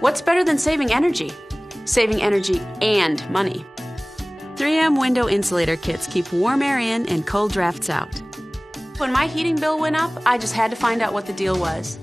What's better than saving energy? Saving energy and money. 3M window insulator kits keep warm air in and cold drafts out. When my heating bill went up, I just had to find out what the deal was.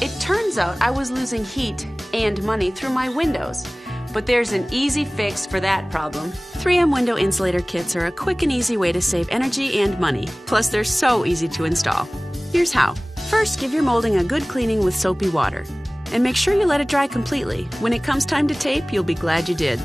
It turns out I was losing heat and money through my windows. But there's an easy fix for that problem. 3M window insulator kits are a quick and easy way to save energy and money. Plus, they're so easy to install. Here's how. First, give your molding a good cleaning with soapy water. And make sure you let it dry completely. When it comes time to tape, you'll be glad you did.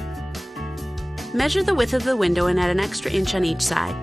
Measure the width of the window and add an extra inch on each side.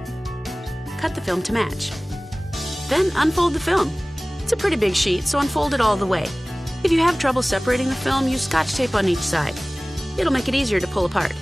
Cut the film to match. Then unfold the film. It's a pretty big sheet, so unfold it all the way. If you have trouble separating the film, use scotch tape on each side. It'll make it easier to pull apart.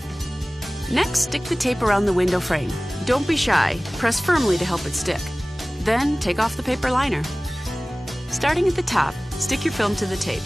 Next, stick the tape around the window frame. Don't be shy, press firmly to help it stick. Then, take off the paper liner. Starting at the top, stick your film to the tape.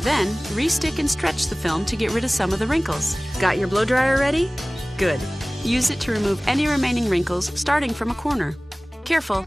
Then, restick and stretch the film to get rid of some of the wrinkles. Got your blow dryer ready? Good. Use it to remove any remaining wrinkles starting from a corner. Careful,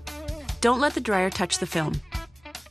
don't let the dryer touch the film.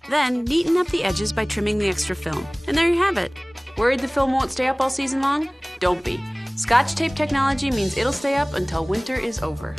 Then, neaten up the edges by trimming the extra film. And there you have it. Worried the film won't stay up all season long? Don't be. Scotch tape technology means it'll stay up until winter is over.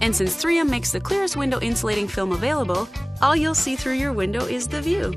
And since 3M makes the clearest window insulating film available, all you'll see through your window is the view.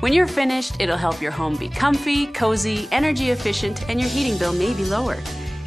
When you're finished, it'll help your home be comfy, cozy, energy efficient, and your heating bill may be lower.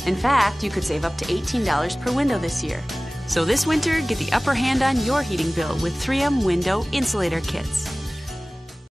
In fact, you could save up to $18 per window this year. So this winter, get the upper hand on your heating bill with 3M window insulator kits.